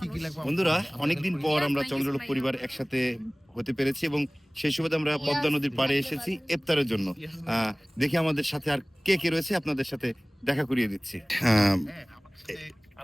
কি কি লাগবে? বন্ধুরা অনেকদিন পর আমরা চন্দ্রলোক পরিবার একসাথে হতে পেরেছি এবং সেই সুবাদে আমরা পদ্মা নদীর পাড়ে এসেছি ইফতারের জন্য। আহ, দেখি আমাদের সাথে আর কে কে রয়েছে আপনাদের সাথে দেখা করিয়ে দিচ্ছি। আহ,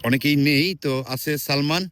অনেকেই নেই তো আছে সালমান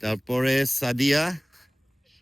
তারপরে সাদিয়া।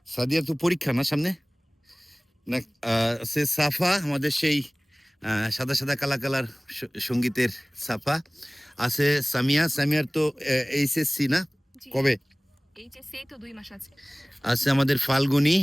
সাদিয়া তো পরীক্ষা না সামনে? না আহ, আছে সাফা আমাদের সেই সাদা সাদা কালা কালার সঙ্গীতের সাফা আছে সামিয়া। সামিয়ার তো এইচএসসি না? কবে? এইচএসসি তো দুই মাস আছে। আছে আমাদের ফাল্গুনি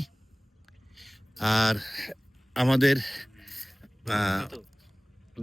আর আমাদের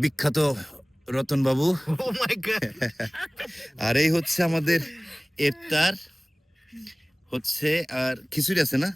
বিখ্যাত। রতন বাবু ও মাই গড আর এই হচ্ছে আমাদের এফতার। হচ্ছে আর খিচুড়ি আছে না?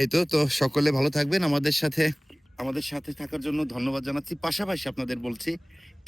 এই তো তো সকলে ভালো থাকবেন। আমাদের সাথে আমাদের সাথে থাকার জন্য ধন্যবাদ জানাচ্ছি। পাশাপাশি আপনাদের বলছি,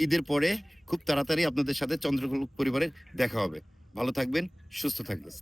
ঈদের পরে খুব তাড়াতাড়ি আপনাদের সাথে চন্দ্রকোল পরিবারের দেখা হবে। ভালো থাকবেন, সুস্থ থাকবেন।